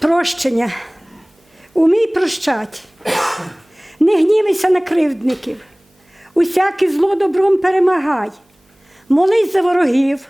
Прощення. Умій прощать. Не гнівайся на кривдників. Усяке зло добром перемагай. Молись за ворогів,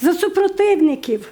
за супротивників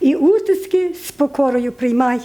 і утиски з покорою приймай.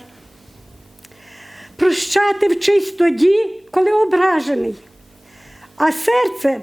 Прощати вчись тоді, коли ображений, а серце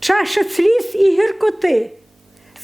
чаша сліз і гіркоти.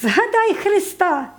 Згадай Христа,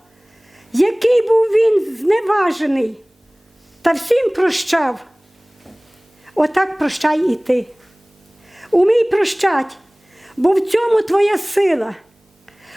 який був він зневажений, та всім прощав. Отак прощай і ти. Умій прощать, бо в цьому твоя сила.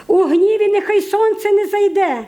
У гніві нехай сонце не зайде,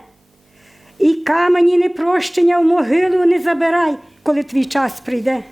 і камені непрощення в могилу не забирай, коли твій час прийде.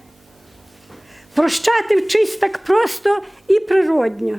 Прощати вчись так просто і природньо.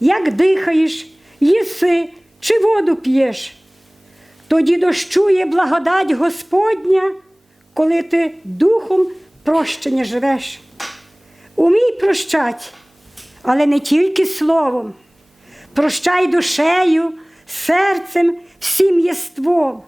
Як дихаєш, їси чи воду п'єш, тоді дощує благодать Господня, коли ти духом прощення живеш. Умій прощать, але не тільки словом. Прощай душею, серцем, всім єством.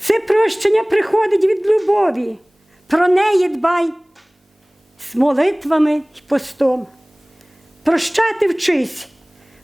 Це прощення приходить від любові. Про неї дбай з молитвами й постом. Прощати вчись,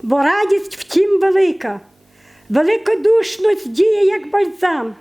бо радість втім велика, великодушність діє, як бальзам.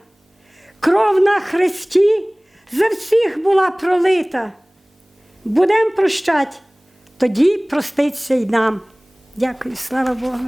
Кров на хресті за всіх була пролита. Будем прощать, тоді проститься й нам. Дякую, слава Богу.